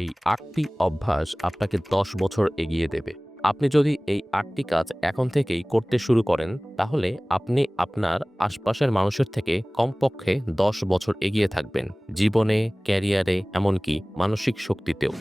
এই আটটি অভ্যাস আপনাকে দশ বছর এগিয়ে দেবে। আপনি যদি এই আটটি কাজ এখন থেকেই করতে শুরু করেন, তাহলে আপনি আপনার আশপাশের মানুষের থেকে কমপক্ষে দশ বছর এগিয়ে থাকবেন, জীবনে, ক্যারিয়ারে, এমনকি মানসিক শক্তিতেও।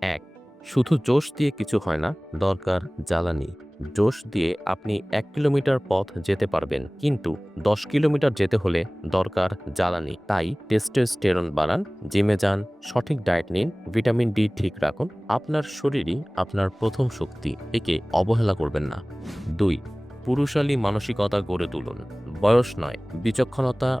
এক, শুধু জোশ দিয়ে কিছু হয় না, দরকার জ্বালানি। জোশ দিয়ে আপনি এক কিলোমিটার পথ যেতে পারবেন। কিন্তু দশ কিলোমিটার যেতে হলে দরকার জ্বালানি। তাই টেস্টোস্টেরন বাড়ান, জিমে যান, সঠিক ডায়েট নিন, ভিটামিন ডি ঠিক রাখুন। আপনার শরীরই আপনার প্রথম শক্তি। একে অবহেলা করবেন না। দুই পুরুষালী মানসিকতা গড়ে তুলুন। বয়স নয়, বিচক্ষণতা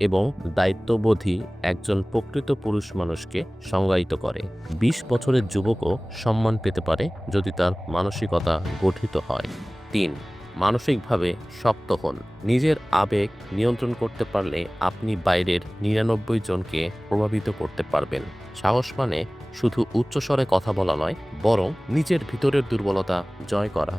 এবং দায়িত্ববোধই একজন প্রকৃত পুরুষ মানুষকে সংজ্ঞায়িত করে। বিশ বছরের যুবকও সম্মান পেতে পারে যদি তার মানসিকতা গঠিত হয়। তিন মানসিকভাবে শক্ত হন। নিজের আবেগ নিয়ন্ত্রণ করতে পারলে আপনি বাইরের নিরানব্বই জনকে প্রভাবিত করতে পারবেন। সাহস মানে শুধু উচ্চস্বরে কথা বলা নয়, বরং নিজের ভিতরের দুর্বলতা জয় করা।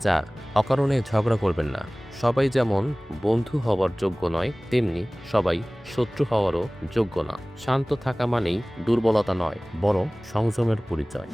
চার, অকারণে ঝগড়া করবেন না। সবাই যেমন বন্ধু হওয়ার যোগ্য নয়, তেমনি সবাই শত্রু হওয়ারও যোগ্য না। শান্ত থাকা মানেই দুর্বলতা নয়, বরং সংযমের পরিচয়।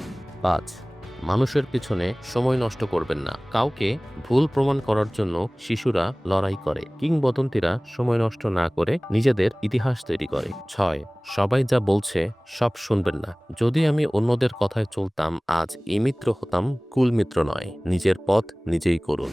পাঁচ মানুষের পিছনে সময় নষ্ট করবেন না। কাউকে ভুল প্রমাণ করার জন্য শিশুরা লড়াই করে, কিংবদন্তিরা সময় নষ্ট না করে নিজেদের ইতিহাস তৈরি করে। ছয়, সবাই যা বলছে সব শুনবেন না। যদি আমি অন্যদের কথায় চলতাম, আজ এই মিত্র হতাম, কুল মিত্র নয়। নিজের পথ নিজেই করুন।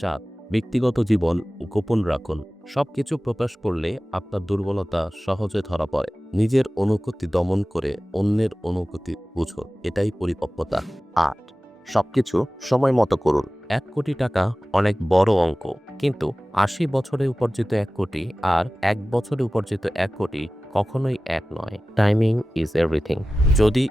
সাত ব্যক্তিগত জীবন গোপন রাখুন। সব কিছু প্রকাশ করলে আপনার দুর্বলতা সহজে ধরা পড়ে। নিজের অনুভূতি দমন করে অন্যের অনুভূতি বুঝুন। এটাই পরিপক্কতা। আট সবকিছু সময় মতো করুন। এক কোটি টাকা অনেক বড় অঙ্ক। কিন্তু আশি বছরে উপার্জিত এক কোটি আর এক বছরে উপার্জিত এক কোটি কখনোই এক নয়। টাইমিং ইজ এভরিথিং যদি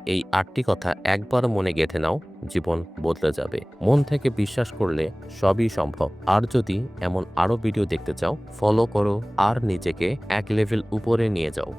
এই আটটি কথা একবার মনে গেঁথে নাও, জীবন বদলে যাবে। মন থেকে বিশ্বাস করলে সবই সম্ভব। আর যদি এমন আরও ভিডিও দেখতে চাও ফলো করো আর নিজেকে এক লেভেল উপরে নিয়ে যাও।